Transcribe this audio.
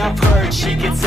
I've heard she can.